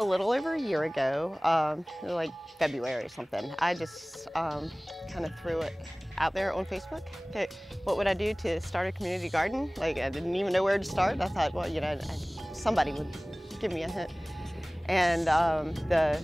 A little over a year ago, um, like February or something, I just um, kind of threw it out there on Facebook. Okay, what would I do to start a community garden? Like I didn't even know where to start. I thought, well, you know, I, somebody would give me a hint. And um, the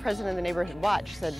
president of the Neighborhood Watch said,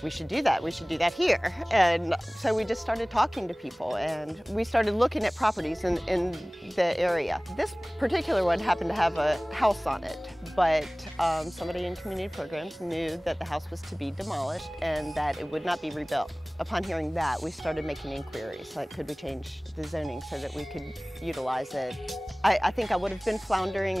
we should do that, we should do that here. And so we just started talking to people and we started looking at properties in, in the area. This particular one happened to have a house on it, but um, somebody in community programs knew that the house was to be demolished and that it would not be rebuilt. Upon hearing that, we started making inquiries, like could we change the zoning so that we could utilize it. I, I think I would have been floundering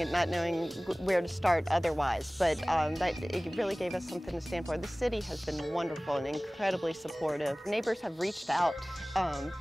and not knowing where to start otherwise, but um, that, it really gave us something to stand for. The city has been wonderful wonderful and incredibly supportive. Neighbors have reached out um,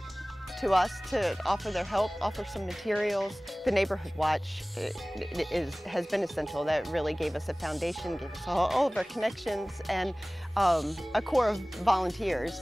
to us to offer their help, offer some materials. The Neighborhood Watch is, has been essential. That really gave us a foundation, gave us all, all of our connections, and um, a core of volunteers.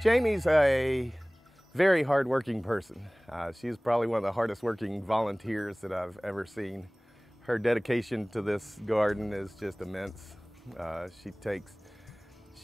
Jamie's a very hardworking person. Uh, she's probably one of the hardest working volunteers that I've ever seen. Her dedication to this garden is just immense. Uh, she takes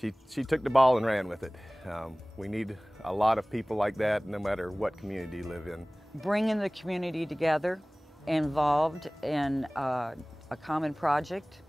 she, she took the ball and ran with it. Um, we need a lot of people like that no matter what community you live in. Bringing the community together, involved in uh, a common project,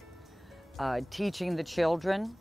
uh, teaching the children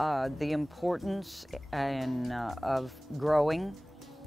uh, the importance and, uh, of growing.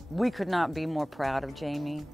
We could not be more proud of Jamie.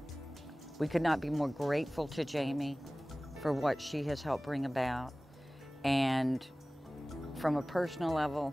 We could not be more grateful to Jamie for what she has helped bring about. And from a personal level,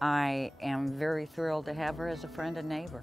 I am very thrilled to have her as a friend and neighbor.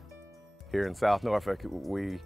Here in South Norfolk, we,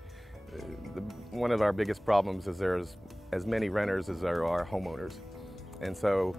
the, one of our biggest problems is there's as many renters as there are homeowners. And so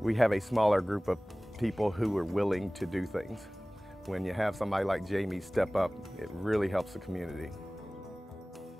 we have a smaller group of people who are willing to do things. When you have somebody like Jamie step up, it really helps the community.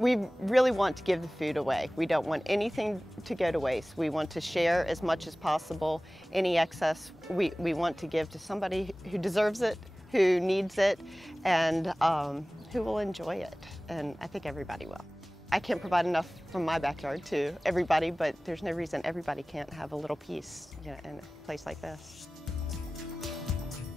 We really want to give the food away. We don't want anything to go to waste. We want to share as much as possible. Any excess, we, we want to give to somebody who deserves it, who needs it, and um, who will enjoy it. And I think everybody will. I can't provide enough from my backyard to everybody, but there's no reason everybody can't have a little piece you know, in a place like this.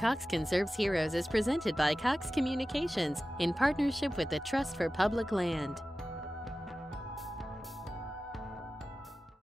Cox Conserves Heroes is presented by Cox Communications in partnership with the Trust for Public Land.